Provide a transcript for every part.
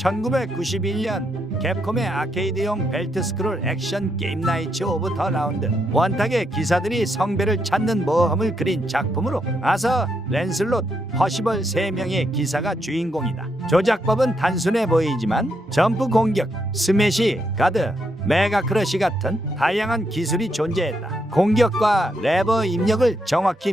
1991년 캡콤의 아케이드용 벨트 스크롤 액션 게임 나이츠 오브 더 라운드 원탁의 기사들이 성배를 찾는 모험을 그린 작품으로 아서 랜슬롯 퍼시벌 세명의 기사가 주인공이다 조작법은 단순해 보이지만 점프 공격, 스매시, 가드, 메가 크러쉬 같은 다양한 기술이 존재했다. 공격과 레버 입력을 정확히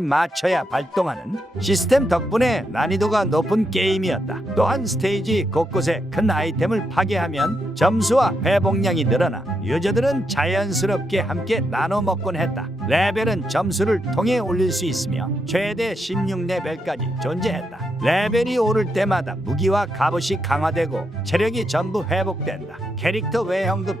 맞춰야 발동하는 시스템 덕분에 난이도가 높은 게임이었다. 또한 스테이지 곳곳에 큰 아이템을 파괴하면 점수와 회복량이 늘어나 유저들은 자연스럽게 함께 나눠 먹곤 했다. 레벨은 점수를 통해 올릴 수 있으며 최대 16레벨까지 존재했다. 레벨이 오를 때마다 무기와 갑옷이 강화되고 체력이 전부 회복된다. 캐릭터 외형도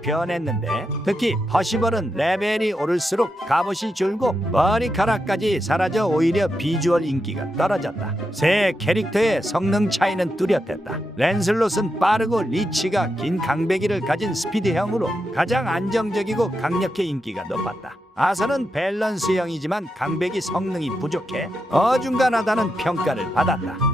변했는데 특히 퍼시벌은 레벨이 오를수록 갑옷이 줄고 머리카락까지 사라져 오히려 비주얼 인기가 떨어졌다. 새 캐릭터의 성능 차이는 뚜렷했다. 랜슬롯은 빠르고 리치가 긴 강배기를 가진 스피드형으로 가장 안정적이고 강력해 인기가 높았다. 아서는 밸런스형이지만 강백이 성능이 부족해 어중간하다는 평가를 받았다.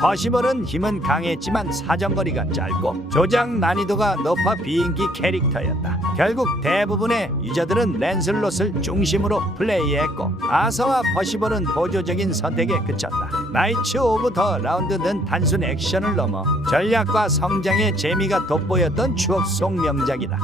퍼시벌은 힘은 강했지만 사정거리가 짧고 조작 난이도가 높아 비인기 캐릭터였다. 결국 대부분의 유저들은 랜슬롯을 중심으로 플레이했고 아서와 퍼시벌은 보조적인 선택에 그쳤다. 나이츠 오브 더 라운드는 단순 액션을 넘어 전략과 성장의 재미가 돋보였던 추억 속 명작이다.